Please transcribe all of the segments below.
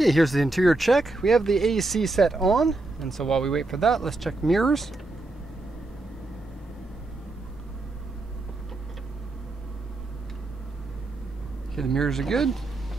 Okay, here's the interior check. We have the AC set on, and so while we wait for that, let's check mirrors. Okay, the mirrors are good.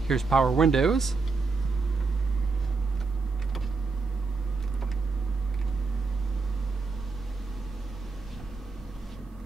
Here's power windows.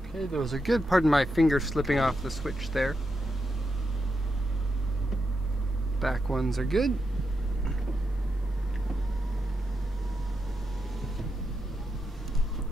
Okay, those are good. Pardon my finger slipping off the switch there. Back ones are good.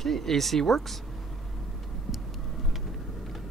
Okay, AC works.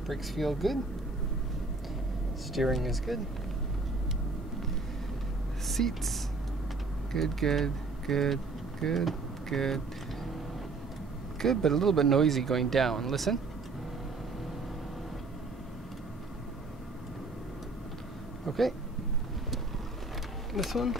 Brakes feel good. Steering is good. Seats. Good, good, good, good, good. Good, but a little bit noisy going down. Listen. Okay. This one.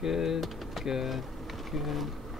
Good, good, good,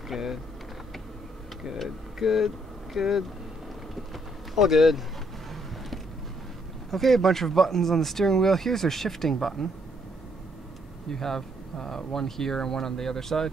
good, good, good, good. All good. Okay, a bunch of buttons on the steering wheel. Here's our shifting button. You have uh, one here and one on the other side.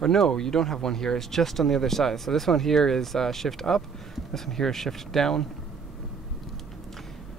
Or no, you don't have one here. It's just on the other side. So this one here is uh, shift up. This one here is shift down.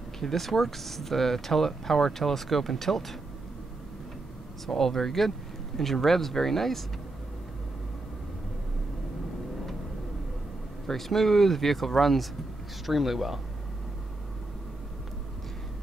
Okay, this works. The tele power telescope and tilt. So all very good. Engine revs very nice. Very smooth. The vehicle runs extremely well.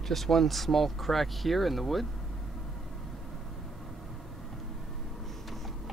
Just one small crack here in the wood.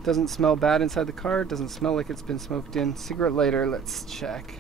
Doesn't smell bad inside the car. Doesn't smell like it's been smoked in. Cigarette lighter, let's check.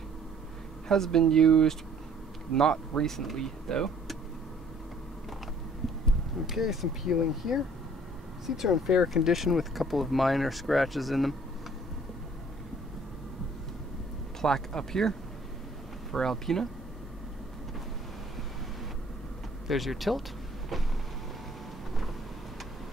Has been used not recently though. Okay, some peeling here. Seats are in fair condition with a couple of minor scratches in them. Plaque up here for Alpina. There's your tilt.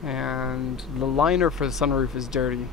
And the liner for the sunroof is dirty.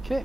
Okay,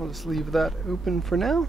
I'll just leave that open for now.